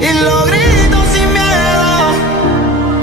y lo grito sin miedo.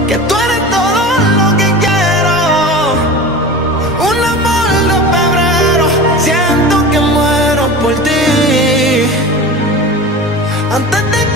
Que tú eres todo lo que quiero. Un amor de febrero. Siento que muero por ti. Antes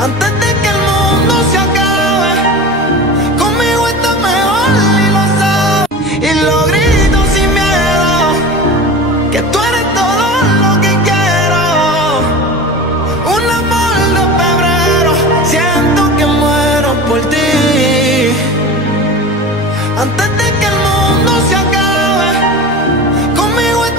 I'm thinking